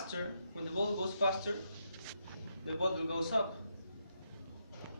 faster, when the ball goes faster, the bottle goes up.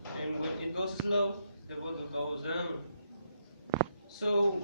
And when it goes slow, the bottle goes down. So,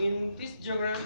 in this diagram,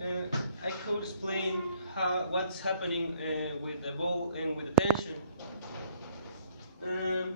uh, I could explain how, what's happening uh, with the ball and with the tension. Um,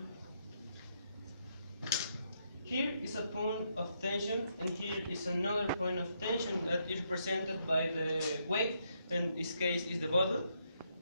here is a point of tension, and here is another point of tension that is represented by the wave, and in this case is the bottle,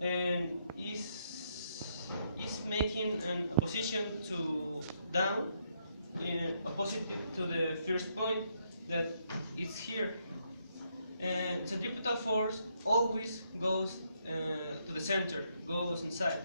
and is is making an opposition to down, in opposite to the first point that is here. And centripetal force always goes uh, to the center, goes inside,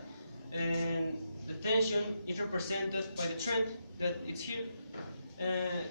and the tension is represented by the trend that is here. Uh,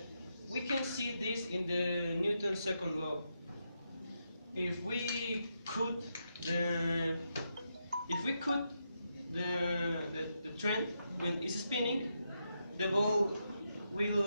we can see this in the Newton's second law. If we cut the if we cut the, the, the trend when it's spinning, the ball will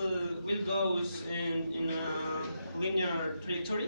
will goes in, in a linear trajectory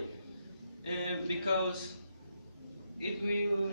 uh, because it will.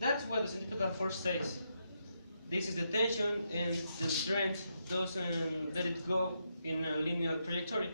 That's what the centripetal force says. This is the tension, and the strength doesn't let it go in a linear trajectory.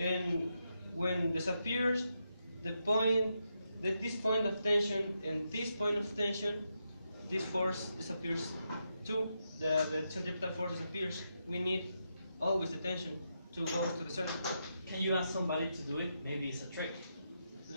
And when disappears, the point, that this point of tension and this point of tension, this force disappears too. The, the centripetal force disappears. We need Oh, always attention to go to the center. Can you ask somebody to do it? Maybe it's a trick.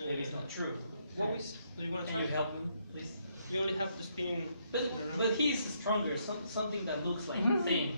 Maybe it's not true. Always. Do you Can try? you help him, please? You only have to spin. But but he's stronger. Some something that looks like mm-hmm. thin.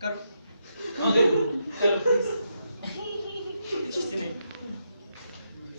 Caro, Okay. Hello, please. just spin it.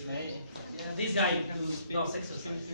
Yeah, this guy who does exercise.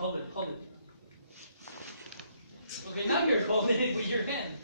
hold it, hold it. Okay, now you're holding it with your hand.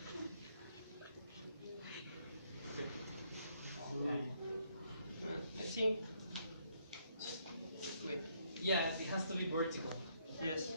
I think. Wait. Yeah, it has to be vertical. Yes.